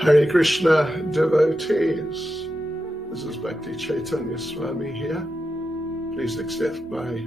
Hare Krishna devotees. This is Bhakti Chaitanya Swami here. Please accept my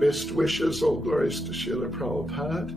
best wishes, all glories to Srila Prabhupada.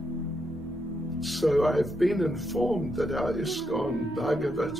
So I've been informed that our ISKCON Bhagavat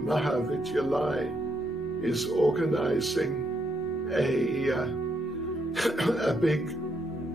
Mahavidyalaya is organizing a, uh, a big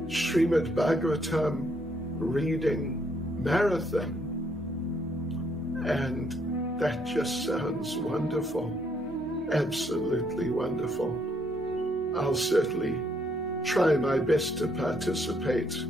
Srimad Bhagavatam reading marathon and that just sounds wonderful, absolutely wonderful. I'll certainly try my best to participate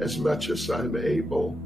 as much as I'm able.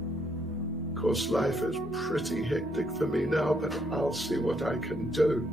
Of course, life is pretty hectic for me now, but I'll see what I can do.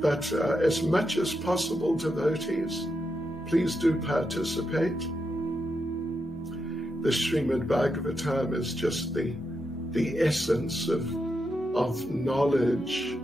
But uh, as much as possible, devotees, please do participate. The Srimad Bhagavatam is just the the essence of, of knowledge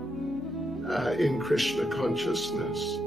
uh, in Krishna consciousness.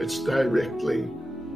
It's directly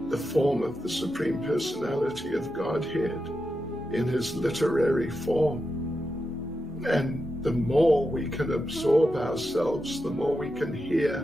the form of the Supreme Personality of Godhead in his literary form. And the more we can absorb ourselves, the more we can hear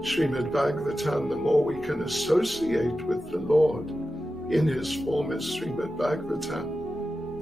Srimad Bhagavatam, the more we can associate with the Lord in his form as Srimad Bhagavatam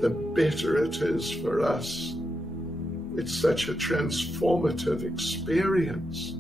the better it is for us. It's such a transformative experience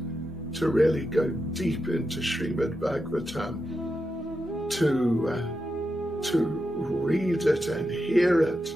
to really go deep into Srimad Bhagavatam, to, uh, to read it and hear it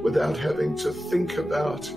without having to think about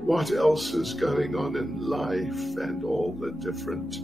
what else is going on in life and all the different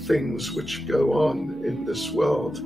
things which go on in this world.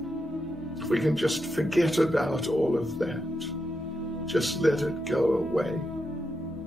If we can just forget about all of that just let it go away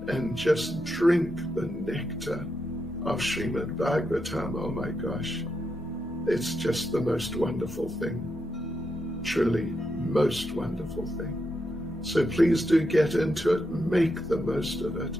and just drink the nectar of Srimad Bhagavatam. Oh my gosh, it's just the most wonderful thing. Truly, most wonderful thing. So please do get into it, make the most of it.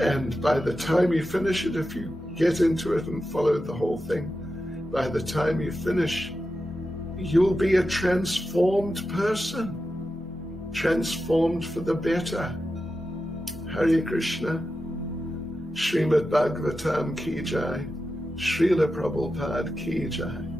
And by the time you finish it, if you get into it and follow the whole thing, by the time you finish, you'll be a transformed person transformed for the better. Hare Krishna, Srimad Bhagavatam Ki Jai, Srila Prabhupada Ki Jai.